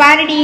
பாருடி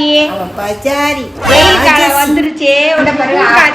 பஜாரி வெயில் காலம் வந்துருச்சு.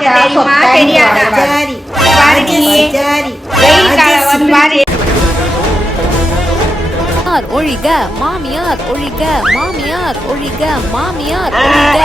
தெரியுமா? தெரியாதா? பாருடி வெயில் காலம் வந்து ஒழிக மாமியார் ஒழிக மாமியார் ஒழிக மாமியார் ஒழிக.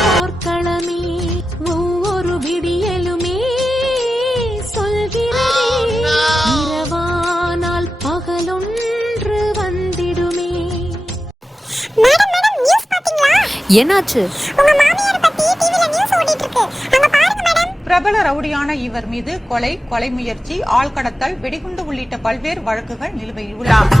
என்னாச்சு? உங்க மாமியார் பத்தி டிவில நியூஸ் ஓடிட்டு இருக்கு. அங்க பாருங்க மேடம் பிரபல ரவுடியான இவர் மீது கொலை கொலை முயற்சி ஆள்கடத்தல் வெடிகுண்டு உள்ளிட்ட பல்வேறு வழக்குகள் நிலுவையில் உள்ளன.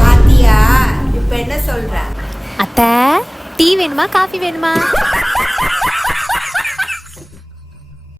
பாத்தியா இப்ப என்ன சொல்ற? அத்தை டீ வேணுமா காஃபி வேணுமா?